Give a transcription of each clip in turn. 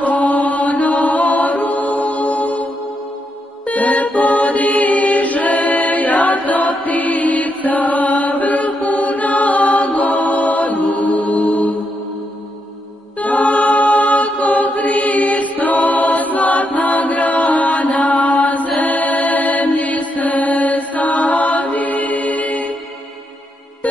ponoru. Te podiže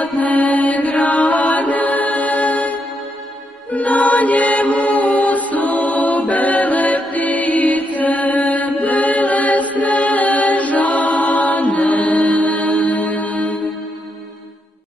Atne